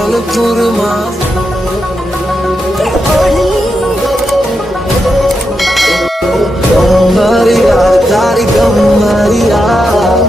चल पुरमा Maria, Dari Maria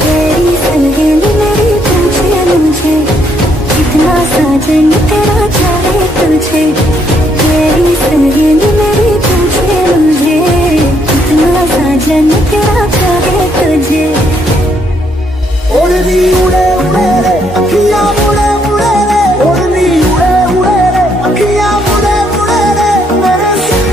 मेरी सहेली मेरी पूछे मुझे कितना साजन तेरा चाहे तुझे। मेरी सहेली मेरी पूछे मुझे कितना साजन तेरा चाहे तुझे। उड़नी उड़े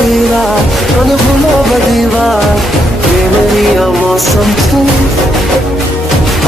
भी रात मन भूलो बड़ी बात ये मेरी मौसम तुम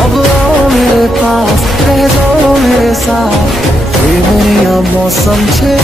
अब आओ मेरे पास रह जाओ मेरे साथ ये मेरी मौसम छे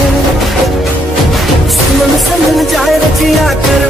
मन समझ जाए रचिया कर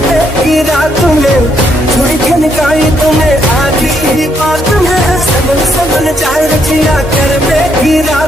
की रात में थोड़ी खनकाई तुम्हें आधी। बात में समझ समझ जाए रचिया कर की रात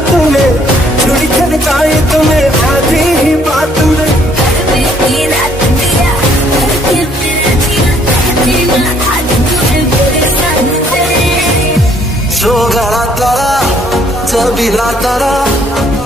चबीला तारा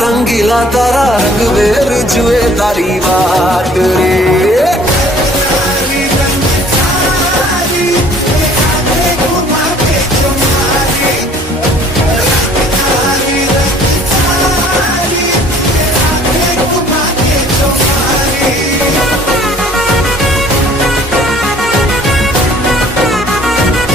रंगीला तारा रंग बेर जुए तारी बात रे।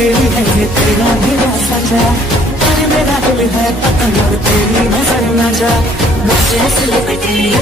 ये तेरा मेरा सजा अरे मेरा दिल है पतंग और तेरी नज़र न जा मुझे से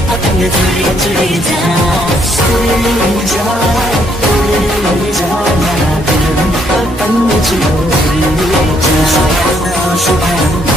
पतंग जुड़ी जुड़ी जा जा जा मेरा दिल पतंग जुड़ी जा शुभ